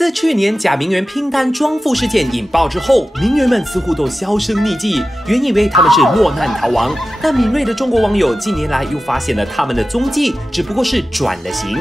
自去年假名媛拼单装富事件引爆之后，名媛们似乎都销声匿迹。原以为他们是落难逃亡，但敏锐的中国网友近年来又发现了他们的踪迹，只不过是转了型。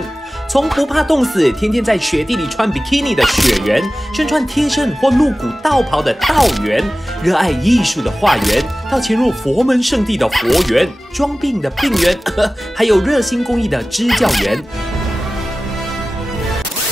从不怕冻死、天天在雪地里穿比基尼的雪原，身穿贴身或露骨道袍的道员，热爱艺术的画员，到潜入佛门圣地的佛缘，装病的病源，还有热心公益的支教员。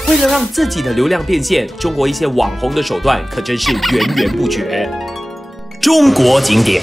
为了让自己的流量变现，中国一些网红的手段可真是源源不绝。中国景点，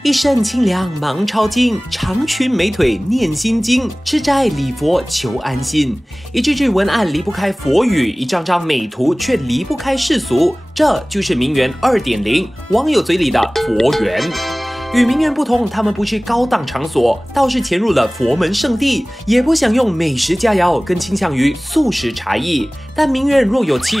一身清凉忙抄经，长裙美腿念心经，吃斋礼佛求安心。一句句文案离不开佛语，一张张美图却离不开世俗。这就是名媛二点零，网友嘴里的佛缘。与名媛不同，他们不去高档场所，倒是潜入了佛门圣地，也不想用美食佳肴，更倾向于素食茶艺。但名媛若有七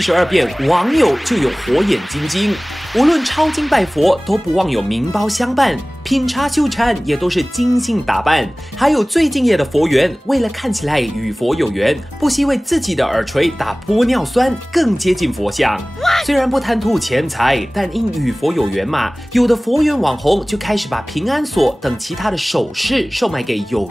十二变，网友就有火眼金睛。无论抄经拜佛，都不忘有名包相伴；品茶修禅，也都是精心打扮。还有最敬业的佛缘，为了看起来与佛有缘，不惜为自己的耳垂打玻尿酸，更接近佛像。虽然不贪图钱财，但因与佛有缘嘛，有的佛缘网红就开始把平安锁等其他的首饰售卖给有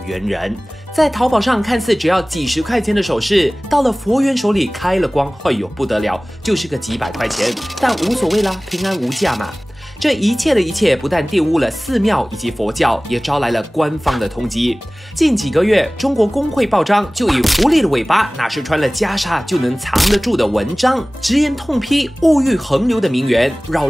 缘人。在淘宝上看似只要几十块钱的首饰，到了佛缘手里开了光，哎呦不得了，就是个几百块钱，但无所谓啦，平安无价嘛。这一切的一切不但玷污了寺庙以及佛教，也招来了官方的通缉。近几个月，中国工会报章就以“狐狸的尾巴哪是穿了袈裟就能藏得住”的文章，直言痛批物欲横流的名媛，扰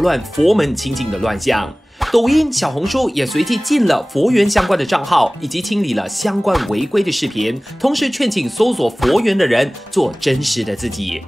乱佛门清净的乱象。抖音、小红书也随即禁了佛缘相关的账号，以及清理了相关违规的视频，同时劝请搜索佛缘的人做真实的自己。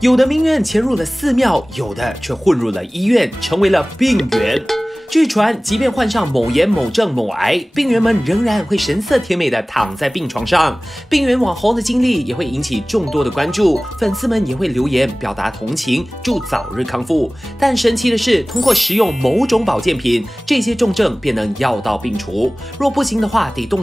有的宁愿潜入了寺庙，有的却混入了医院，成为了病源。据传，即便患上某炎、某症、某癌，病人们仍然会神色甜美的躺在病床上。病员网红的经历也会引起众多的关注，粉丝们也会留言表达同情，祝早日康复。但神奇的是，通过食用某种保健品，这些重症便能药到病除。若不行的话，得动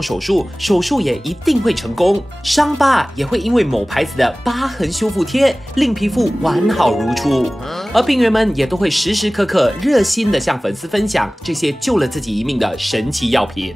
手术，手术也一定会成功。伤疤也会因为某牌子的疤痕修复贴，令皮肤完好如初。而病人们也都会时时刻刻热心的向粉丝分享。这些救了自己一命的神奇药品，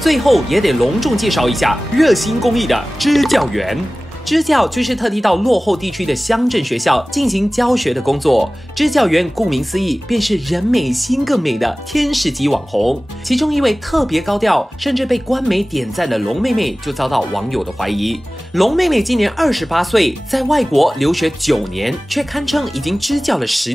最后也得隆重介绍一下热心公益的支教员。支教就是特地到落后地区的乡镇学校进行教学的工作。支教员顾名思义，便是人美心更美的天使级网红。其中一位特别高调，甚至被官媒点赞的龙妹妹，就遭到网友的怀疑。龙妹妹今年二十八岁，在外国留学九年，却堪称已经支教了十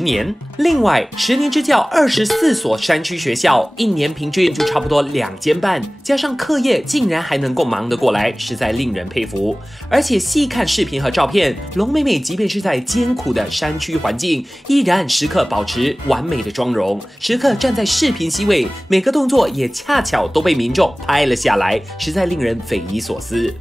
年。另外，十年支教二十四所山区学校，一年平均就差不多两间半，加上课业，竟然还能够忙得过来，实在令人佩服。而且一看视频和照片，龙妹妹即便是在艰苦的山区环境，依然时刻保持完美的妆容，时刻站在视频 C 位，每个动作也恰巧都被民众拍了下来，实在令人匪夷所思。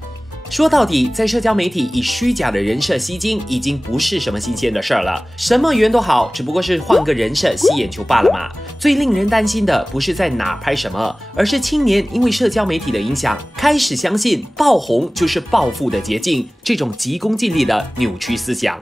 说到底，在社交媒体以虚假的人设吸睛，已经不是什么新鲜的事儿了。什么缘都好，只不过是换个人设吸眼球罢了嘛。最令人担心的不是在哪拍什么，而是青年因为社交媒体的影响，开始相信爆红就是暴富的捷径，这种急功近利的扭曲思想。